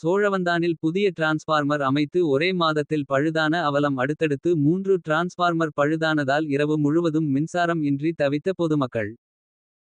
சோழவந்தானில் புதிய டிரான்ஸ்பார்மர் அமைத்து ஒரே மாதத்தில் பழுதான அவலம் அடுத்தடுத்து மூன்று டிரான்ஸ்பார்மர் பழுதானதால் இரவு முழுவதும் மின்சாரம் இன்றி தவித்த பொதுமக்கள்.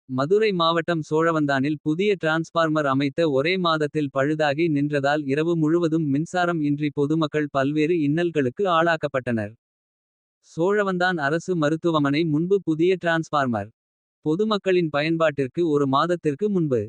மதுரை மாவட்டம் சோழவந்தானில் புதிய டிரான்ஸ்பார்மர் அமைத்த ஒரே மாதத்தில் பழுதாகி நின்றதால் இரவு முழுவதும் மின்சாரம் இன்றி பொதுமக்கள் பல்வேறு இன்னல்களுக்கு ஆளாக்கப்பட்டனர். சோழவந்தான் அரசு மருத்துவமனை முன்பு புதிய டிரான்ஸ்பார்மர். பொதுமக்களின் பயன்பாட்டிற்கு ஒரு மாதத்திற்கு முன்பு.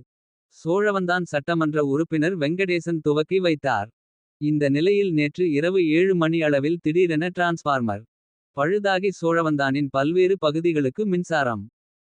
சோழவந்தான் சட்டமன்ற உறுப்பினர் வெங்கடேசன் துவக்கி வைத்தார். இந்த நிலையில் நேற்று இரவு ஏழு மணி அளவில் திடீரென டிரான்ஸ்பார்மர். பழுதாகி சோழவந்தானின் பல்வேறு பகுதிகளுக்கு மின்சாரம்.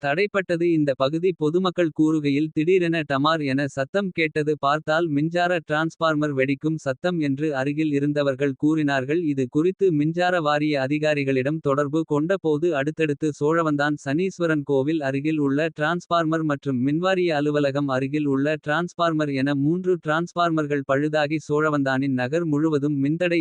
தடைப்பட்டது இந்த பகுதி பொதுமக்கள் கூறுகையில் திடீரென டமார் என சத்தம் கேட்டது பார்த்தால் மின்சார டிரான்ஸ்பார்மர் வெடிக்கும் சத்தம் என்று அருகில் இருந்தவர்கள் கூறினார்கள் இது குறித்து மின்சார வாரிய அதிகாரிகளிடம் தொடர்பு கொண்ட போது அடுத்தடுத்து சோழவந்தான் சனீஸ்வரன் கோவில் அருகில் உள்ள டிரான்ஸ்பார்மர் மற்றும் மின்வாரிய அலுவலகம் அருகில் உள்ள டிரான்ஸ்பார்மர் என மூன்று டிரான்ஸ்பார்மர்கள் பழுதாகி சோழவந்தானின் நகர் முழுவதும் மின்தடை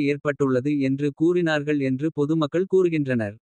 ஏற்பட்டுள்ளது என்று கூறினார்கள் என்று பொதுமக்கள் கூறுகின்றனர்.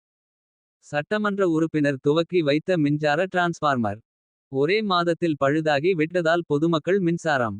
சட்டமன்ற உறுப்பினர் துவக்கி வைத்த மின்சார டிரான்ஸ்பார்மர். ஒரே மாதத்தில் பழுதாகி விட்டதால் பொதுமக்கள் மின்சாரம்.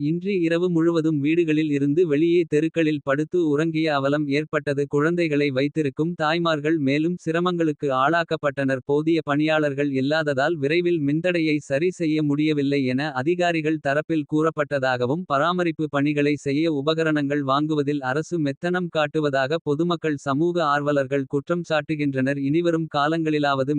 இன்று இரவு முழுவதும் வீடுகளில் இருந்து வெளியே தெருக்களில் படுத்து உறங்கிய அவலம் ஏற்பட்டது. குழந்தைகளை வைத்திருக்கும் தாய்மார்கள் மேலும் சிரமங்களுக்கு ஆளாக்கப்பட்டனர். போதிய பணியாளர்கள் இல்லாததால் விரைவில் மின்தடையை சரி செய்ய முடியவில்லை என அதிகாரிகள் தரப்பில் கூறப்பட்டதாகவும். பராமரிப்பு பணிகளை செய்ய உபகரணங்கள் வாங்குவதில் அரசு மெத்தனம் காட்டுவதாக பொதுமக்கள் சமூக ஆர்வலர்கள் குற்றம் சாட்டுகின்றனர். இனிவரும் காலங்களிலாவது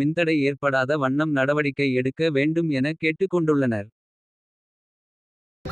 மின்தடை ஏற்படாத வண்ணம் நடவடிக்கை எடுக்க வேண்டும் என கேட்டுக்கொண்டுள்ளனர்.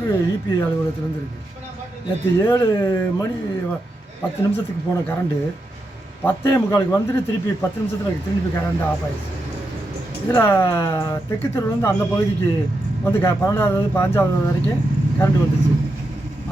இபி அலுவலகத்துலேருந்து இருக்குது நேற்று ஏழு மணி பத்து நிமிஷத்துக்கு போன கரண்ட்டு பத்தே முக்காலுக்கு வந்துட்டு திருப்பி பத்து நிமிஷத்தில் திருப்பி கரண்ட் ஆஃப் ஆகிடுச்சு இதில் தெற்கு தெருவுலேருந்து அந்த பகுதிக்கு வந்து க பன்னெண்டாவது பதினஞ்சாவது வரைக்கும் கரண்ட் வந்துச்சு.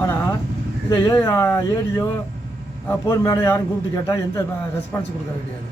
ஆனால் இதை ஏ ஏடியோ போர் மேலே யாரும் கூப்பிட்டு கேட்டால் எந்த ரெஸ்பான்ஸ் கொடுக்க கிடையாது.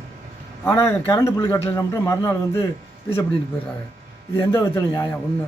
ஆனால் கரண்ட் பில்லு கட்டலை மட்டும் மறுநாள் வந்து பீச பண்ணிட்டு போயிடுறாங்க. இது எந்த விதத்தில் நியாயம்? ஒன்று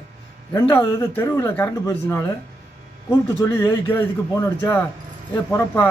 ரெண்டாவது இது தெருவில் கரண்ட் போயிடுச்சுனால கூப்பிட்டு சொல்லி ஏய்க்கோ இதுக்கு ஃபோன் அடித்தா ஏ பிறப்பா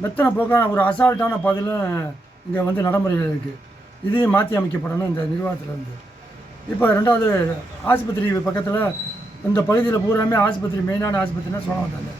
மெத்தனை போக்கான ஒரு அசால்ட்டான பதிலும் இங்கே வந்து நடைமுறையில் இருக்குது இதையும் மாற்றி அமைக்கப்படணும் இந்த நிர்வாகத்திலேருந்து இப்போ ரெண்டாவது ஆஸ்பத்திரி பக்கத்தில் இந்த பகுதியில் பூராமே ஆஸ்பத்திரி மெயினான ஆஸ்பத்திரினா சோழவந்தாங்க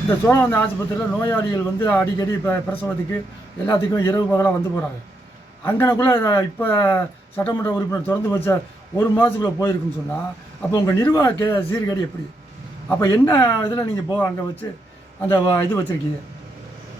இந்த சோழவந்த ஆஸ்பத்திரியில் நோயாளிகள் வந்து அடிக்கடி இப்போ பிரசவத்துக்கு எல்லாத்துக்கும் இரவு பகலாக வந்து போகிறாங்க அங்கனக்குள்ளே இப்போ சட்டமன்ற உறுப்பினர் திறந்து வச்ச ஒரு மாதத்துக்குள்ளே போயிருக்குன்னு சொன்னால் அப்போ உங்கள் நிர்வாக கே சீர்கேடு எப்படி? அப்போ என்ன இதில் நீங்கள் போ அங்கே வச்சு அந்த இது வச்சுருக்கீங்க?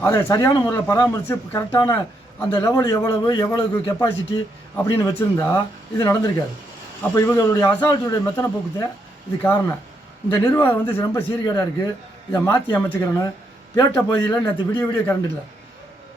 அதை சரியான முறையில் பராமரித்து கரெக்டான அந்த லெவல் எவ்வளவு எவ்வளவு கெப்பாசிட்டி அப்படின்னு வச்சுருந்தா இது நடந்திருக்காது. அப்போ இவங்களுடைய அசால்ட்டுடைய மெத்தனை போக்குத்தே இது காரணம். இந்த நிர்வாகம் வந்து ரொம்ப சீர்கேடாக இருக்குது இதை மாற்றி அமைச்சுக்கிறேன்னு. பேட்டை பகுதியில் நேற்று விடிய விடிய கரண்ட் இல்லை.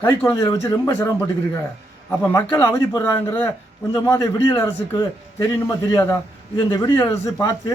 கை குழந்தையில வச்சு ரொம்ப சிரமப்பட்டுக்கிட்டு இருக்காங்க. அப்போ மக்கள் அவதிப்படுறாங்கிறத கொஞ்சமாவது விடியல் அரசுக்கு தெரியணுமா தெரியாதா? இது இந்த விடியல் அரசு பார்த்து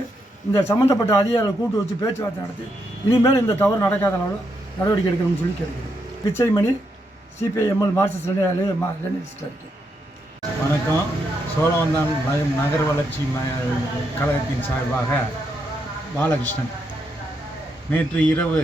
இந்த சம்மந்தப்பட்ட அதிகாரிகளை கூட்டு வச்சு பேச்சுவார்த்தை நடத்தி இனிமேல் இந்த தவறு நடக்காத நடவடிக்கை எடுக்கணும்னு சொல்லி கேட்கிறேன் பிச்சைமணி சிபிஐஎம்எல் மார்க்சிஸ்ட் மா இருக்கேன். வணக்கம். சோழவந்தான் நகர் வளர்ச்சி ம கழகத்தின் சார்பாக பாலகிருஷ்ணன். நேற்று இரவு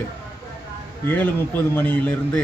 ஏழு முப்பது மணியிலிருந்து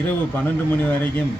இரவு பன்னெண்டு மணி வரைக்கும்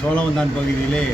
சோழவந்தான் பகுதியிலே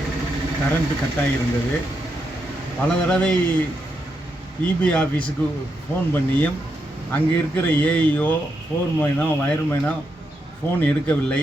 கரண்ட்டு கட்டாகி இருந்தது. பல தடவை இபி ஆஃபீஸுக்கு ஃபோன் பண்ணியும் அங்கே இருக்கிற ஏஇஓ ஃபோர் மைனோ வயர்மேனோ ஃபோன் எடுக்கவில்லை.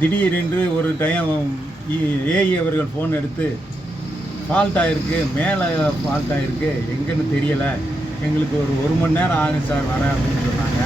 திடீரென்று ஒரு டைம் ஏஇ அவர்கள் ஃபோன் எடுத்து ஃபால்ட் ஆகிருக்கு மேலே ஃபால்ட் ஆகிருக்கு எங்கன்னு தெரியலை எங்களுக்கு ஒரு ஒரு மணி நேரம் ஆகும் சார் வர அப்படின்னு சொன்னாங்க.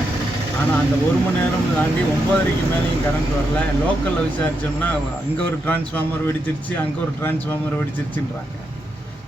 ஆனால் அந்த ஒரு மணி நேரம் தாண்டி ஒம்பதரைக்கு மேலேயும் கரண்ட் வரல. லோக்கலில் விசாரிச்சோம்னா இங்கே ஒரு டிரான்ஸ்ஃபார்மர் வெடிச்சிருச்சு அங்கே ஒரு டிரான்ஸ்ஃபார்மர் வெடிச்சிருச்சுன்றாங்க.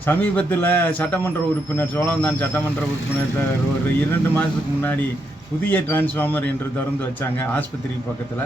சமீபத்தில் சட்டமன்ற உறுப்பினர் சோழம்தான் சட்டமன்ற உறுப்பினர் ஒரு இரண்டு மாதத்துக்கு முன்னாடி புதிய டிரான்ஸ்ஃபார்மர் என்று திறந்து வச்சாங்க ஆஸ்பத்திரி பக்கத்தில்.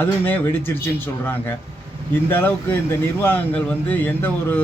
அதுவுமே வெடிச்சிருச்சுன்னு சொல்கிறாங்க இந்த அளவுக்கு இந்த நிர்வாகங்கள் வந்து எந்த ஒரு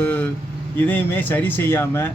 இதையுமே சரி செய்யாமல்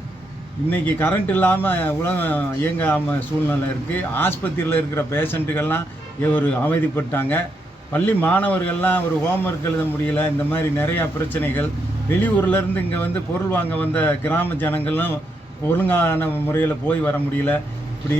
இன்றைக்கி கரண்ட் இல்லாமல் உலகம் இயங்காமல் சூழ்நிலை இருக்குது ஆஸ்பத்திரியில் இருக்கிற பேஷண்ட்டுகள்லாம் ஒரு அவதிப்பட்டாங்க பள்ளி மாணவர்கள்லாம் ஒரு ஹோம்ஒர்க் எழுத முடியல. இந்த மாதிரி நிறையா பிரச்சனைகள். வெளியூர்லேருந்து இங்கே வந்து பொருள் வாங்க வந்த கிராம ஜனங்களும் ஒழுங்கான முறையில் போய் வர முடியல. இப்படி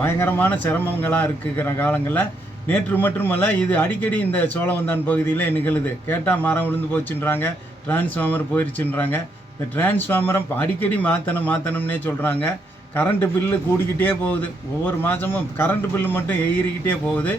பயங்கரமான சிரமங்களாக இருக்கிற காலங்களில் நேற்று மட்டுமல்ல இது அடிக்கடி இந்த சோழவந்தான் பகுதியில் நிகழுது. கேட்டால் மரம் விழுந்து போச்சுன்றாங்க டிரான்ஸ்ஃபார்மர் போயிடுச்சுன்றாங்க இந்த டிரான்ஸ்ஃபார்மரை அடிக்கடி மாற்றணும் மாற்றணும்னே சொல்கிறாங்க கரண்ட்டு பில்லு கூடிக்கிட்டே போகுது. ஒவ்வொரு மாதமும் கரண்ட்டு பில்லு மட்டும் ஏறிக்கிட்டே போகுது.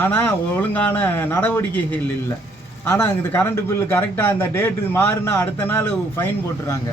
ஆனால் ஒழுங்கான நடவடிக்கைகள் இல்லை. ஆனால் இந்த கரண்ட்டு பில்லு கரெக்டாக அந்த டேட்டு மாறினா அடுத்த நாள் ஃபைன் போட்டுறாங்க.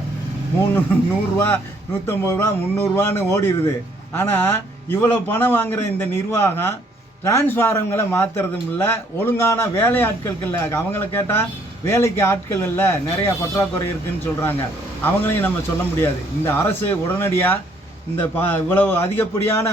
மூணு நூறுரூவா நூற்றம்பது ரூபா முந்நூறுரூவான்னு ஓடிடுது ஆனால் இவ்வளோ பணம் வாங்குகிற இந்த நிர்வாகம் டிரான்ஸ்ஃபாரங்களை மாற்றுறதும் இல்லை ஒழுங்கான வேலை ஆட்களுக்கு இல்லை. அவங்கள கேட்டால் வேலைக்கு ஆட்கள் இல்லை நிறையா பற்றாக்குறை இருக்குதுன்னு சொல்கிறாங்க அவங்களையும் நம்ம சொல்ல முடியாது. இந்த அரசு உடனடியாக இந்த ப இவ்வளவு அதிகப்படியான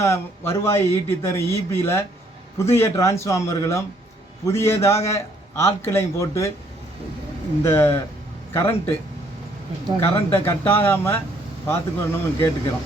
வருவாயை ஈட்டி தரும் இபியில் புதிய டிரான்ஸ்ஃபார்மர்களும் புதியதாக ஆட்களையும் போட்டு இந்த கரண்ட்டு கரண்ட்டை கட்டாகாமல் பார்த்துக்கணும்னு கேட்டுக்கிறோம்.